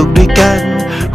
สุขด้วยกัน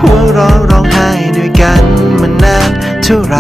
หัวเร้องร้องไห้ด้วยกันมานานเท่าไร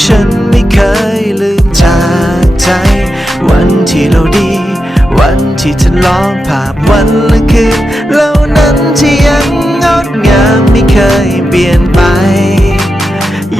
ฉันไม่เคยลืมจากใจ วันที่เราดี วันที่ทะลองภาพวันและคืนเหล่านั้นที่ยังงดงามไม่เคยเปลี่ยนไป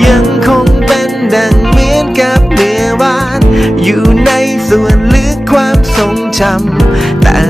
ยังคงเป็นดังเหมือนกับเมื่อวาน อยู่ในส่วนลึกความทรงจำแต่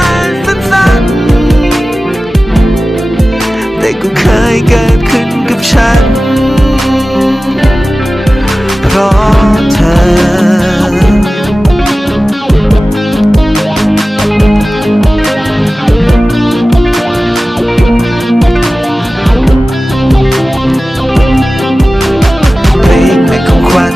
เคยเกิด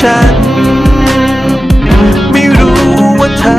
ฉัน ไม่รู้ว่าเธอ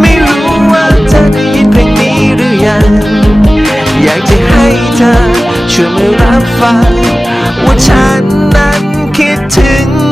ไม่รู้ว่าเธอได้ยินเพลงนี้หรือยัง อยากจะให้เธอช่วยมารับฟัง ว่าฉันนั้นคิดถึง